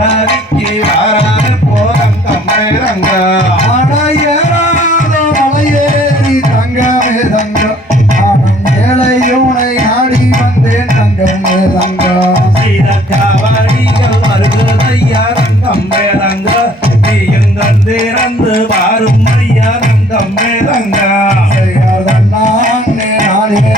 மன்னாரிக்கு வாராத போதம் தம்பேரங்க அணையராத மலையேறி தங்கமே தங்கம் நானும் ஏழையோனை நாடி வந்தேன் தங்கமே தங்கம் செய்த காவடிகள் வருகிறதையா ரங்கம் வேதங்க நீயும் வாரும் ஐயா நன்னே நானே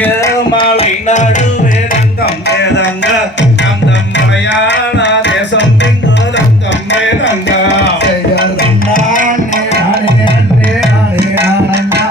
செய்தார் மலைக்கு மலை நடுவே ரங்கம் வேதங்க அந்த முறையான தேசம் எங்கு ரங்கம் வேதங்க செய்யாதண்ணானே நானே நன்னே நானே நானண்ணா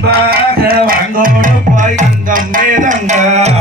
அன்பாக வாங்கோடு போய் ரங்கம் வேதங்க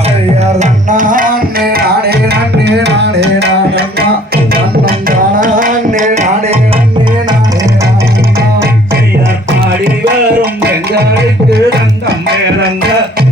செய்யாதண்ணானே நானே நன்னே நானே நானண்ணா நன்னம் தானே நானே நன்னே நானே நானண்ணா செய்தார் பாடி வரும் எங்களுக்கு ரங்கம் வேதங்க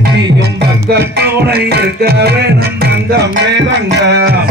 நீயும் பக்கத்துணை இருக்க வேணும் ரங்கம் வேதங்க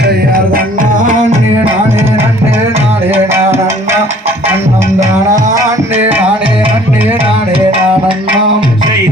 செய்யாதண்ணானே நானே நன்னே நானே நானண்ணா நன்னம் தானே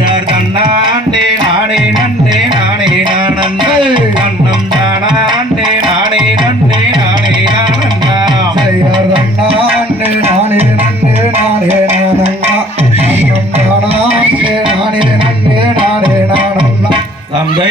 செய்தார் தன்னாண்டே நானே நன்னே நானே நானந்தே அன்னம் தானாண்டே நானே நன்னே நானே நானந்தா செய்யாதண்ணானே நானே நன்னே நானே நானண்ணா நன்னம் தானே நானே நன்னே நானே நானண்ணா தந்தை